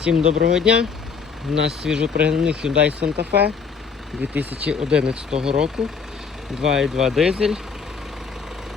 Всім доброго дня. У нас свіжопригнаний Hyundai Santa Fe 2011 року. 2.2 дизель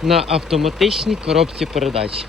на автоматичній коробці передач.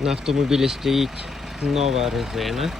На автомобілі стоїть нова резина.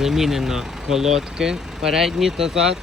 Замінено колодки передні та зад.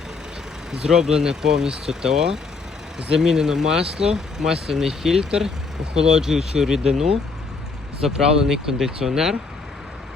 Зроблене повністю ТО. Замінено масло, масляний фільтр, охолоджуючу рідину, заправлений кондиціонер.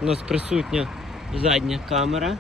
У нас присутня задня камера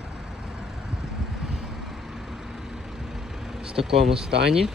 в такому стані.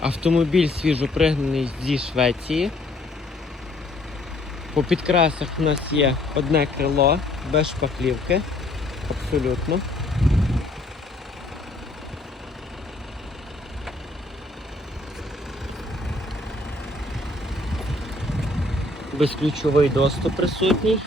Автомобіль свіжопригнаний зі Швеції. По підкрасах у нас є одне крило без шпаклівки. Абсолютно. Безключовий доступ присутній,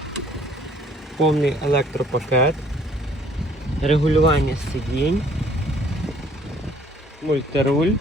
повний електропакет, регулювання сидінь, мультируль,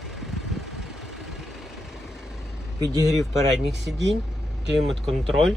підігрів передніх сидінь, клімат-контроль.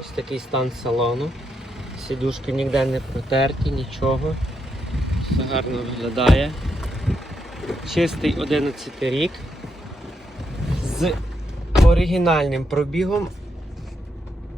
Ось такий стан салону. Сідушки ніде не протерті, нічого. Все гарно виглядає. Чистий 11 рік. З оригінальним пробігом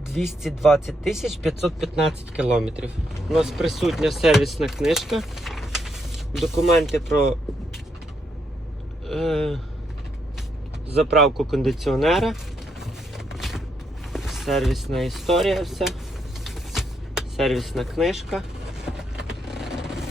220 тисяч 515 кілометрів. У нас присутня сервісна книжка. Документи про е, заправку кондиціонера. Сервісна історія вся сервісна книжка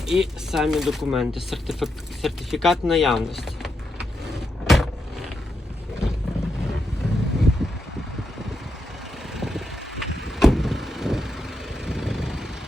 і самі документи, сертифік... сертифікат наявності.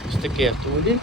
Ось такий автомобіль.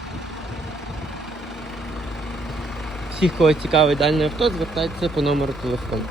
Всіх, кого цікавить дальне авто, звертайтеся по номеру телефону.